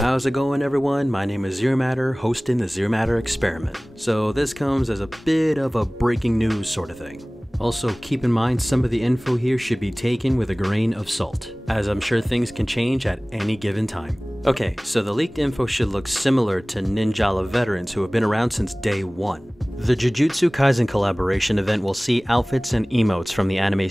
How's it going everyone? My name is Zero Matter, hosting the Zero Matter Experiment. So this comes as a bit of a breaking news sort of thing. Also, keep in mind some of the info here should be taken with a grain of salt, as I'm sure things can change at any given time. Okay, so the leaked info should look similar to Ninjala veterans who have been around since day one. The Jujutsu Kaisen collaboration event will see outfits and emotes from the anime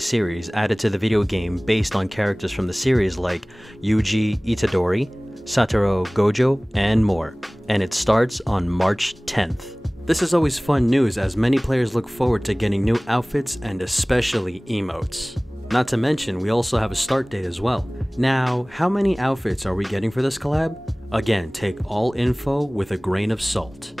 series added to the video game based on characters from the series like Yuji Itadori, Satoru Gojo, and more, and it starts on March 10th. This is always fun news as many players look forward to getting new outfits and especially emotes. Not to mention, we also have a start date as well. Now, how many outfits are we getting for this collab? Again, take all info with a grain of salt.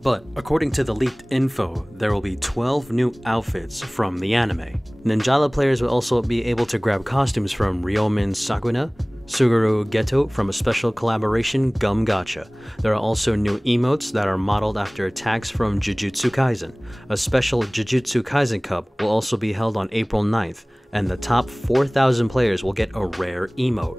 But according to the leaked info, there will be 12 new outfits from the anime. Ninjala players will also be able to grab costumes from Ryomen Sukuna, Suguru Geto from a special collaboration Gum Gacha. There are also new emotes that are modeled after attacks from Jujutsu Kaisen. A special Jujutsu Kaisen Cup will also be held on April 9th, and the top 4,000 players will get a rare emote.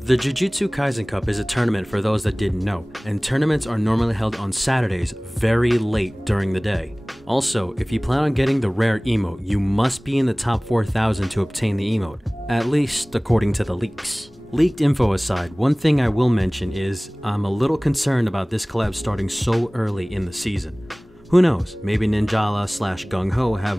The Jujutsu Kaisen Cup is a tournament for those that didn't know, and tournaments are normally held on Saturdays very late during the day. Also, if you plan on getting the rare emote, you must be in the top 4,000 to obtain the emote, at least according to the leaks. Leaked info aside, one thing I will mention is I'm a little concerned about this collab starting so early in the season. Who knows, maybe Ninjala slash GungHo have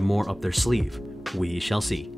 more up their sleeve. We shall see.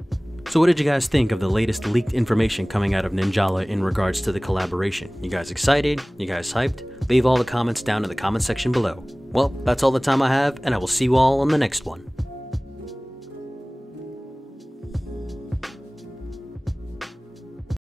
So what did you guys think of the latest leaked information coming out of Ninjala in regards to the collaboration? You guys excited? You guys hyped? Leave all the comments down in the comment section below. Well, that's all the time I have, and I will see you all on the next one.